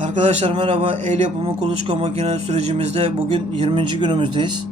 Arkadaşlar merhaba. El yapımı kuluçka makine sürecimizde bugün 20. günümüzdeyiz.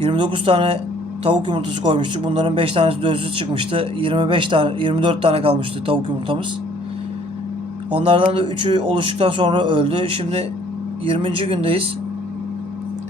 29 tane tavuk yumurtası koymuştuk. Bunların 5 tanesi dölsüz çıkmıştı. 25 tane 24 tane kalmıştı tavuk yumurtamız. Onlardan da 3'ü oluştuktan sonra öldü. Şimdi 20. gündeyiz.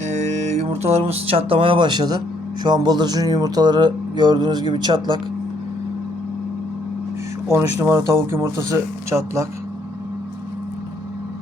Ee, yumurtalarımız çatlamaya başladı. Şu an bıldırcın yumurtaları gördüğünüz gibi çatlak. Şu 13 numara tavuk yumurtası çatlak.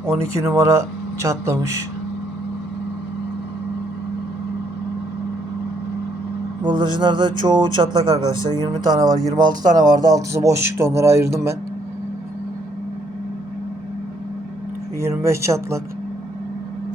12 numara çatlamış. Bıldırcınlarda çoğu çatlak arkadaşlar. 20 tane var. 26 tane vardı. Altısı boş çıktı. Onları ayırdım ben. Şu 25 çatlak.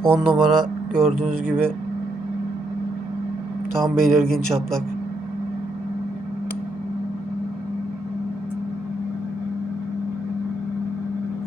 10 numara gördüğünüz gibi tam belirgin çatlak.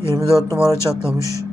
Yirmi dört numara çatlamış.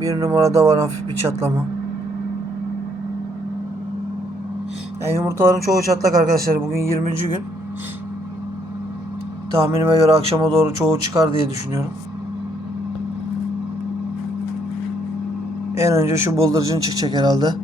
Bir numarada var hafif bir çatlama. Yani yumurtaların çoğu çatlak arkadaşlar. Bugün 20. gün. Tahminime göre akşama doğru çoğu çıkar diye düşünüyorum. En önce şu bıldırcın çıkacak herhalde.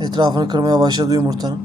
Etrafını kırmaya başladı yumurtanın.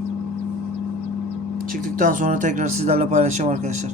Çıktıktan sonra tekrar sizlerle paylaşacağım arkadaşlar.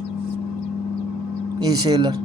İyi seyirler.